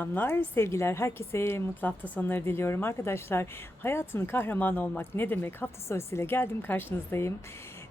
Selamlar, sevgiler. Herkese mutlu hafta sonları diliyorum. Arkadaşlar, hayatının kahramanı olmak ne demek? Hafta sonrasıyla geldim karşınızdayım.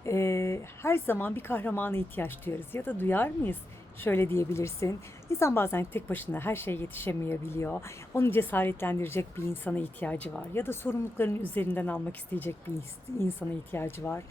Ee, her zaman bir kahramana ihtiyaç duyuyoruz ya da duyar mıyız? Şöyle diyebilirsin. İnsan bazen tek başına her şeye yetişemeyebiliyor. Onu cesaretlendirecek bir insana ihtiyacı var. Ya da sorumluluklarını üzerinden almak isteyecek bir ins- insana ihtiyacı var.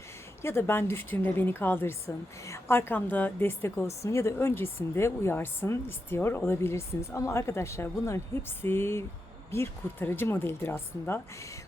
Ya da ben düştüğümde beni kaldırsın, arkamda destek olsun ya da öncesinde uyarsın istiyor olabilirsiniz. Ama arkadaşlar bunların hepsi bir kurtarıcı modelidir aslında.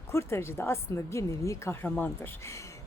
Kurtarıcı da aslında bir nevi kahramandır.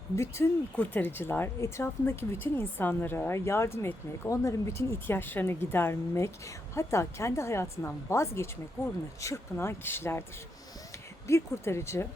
Bütün kurtarıcılar etrafındaki bütün insanlara yardım etmek, onların bütün ihtiyaçlarını gidermek, hatta kendi hayatından vazgeçmek uğruna çırpınan kişilerdir. Bir kurtarıcı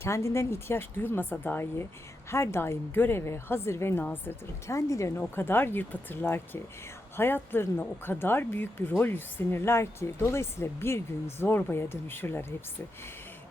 kendinden ihtiyaç duyulmasa dahi her daim göreve hazır ve nazırdır. Kendilerini o kadar yırpatırlar ki, hayatlarına o kadar büyük bir rol üstlenirler ki, dolayısıyla bir gün zorbaya dönüşürler hepsi.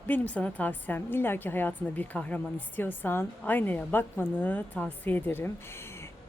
Benim sana tavsiyem illaki hayatında bir kahraman istiyorsan aynaya bakmanı tavsiye ederim.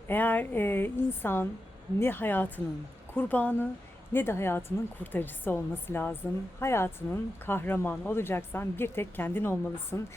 Eğer e, insan ne hayatının kurbanı ne de hayatının kurtarıcısı olması lazım. Hayatının kahramanı olacaksan bir tek kendin olmalısın.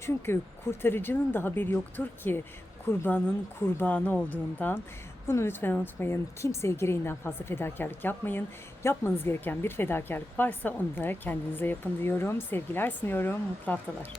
Çünkü kurtarıcının da haberi yoktur ki kurbanın kurbanı olduğundan. Bunu lütfen unutmayın. Kimseye gereğinden fazla fedakarlık yapmayın. Yapmanız gereken bir fedakarlık varsa onu da kendinize yapın diyorum. Sevgiler sunuyorum. Mutlu haftalar.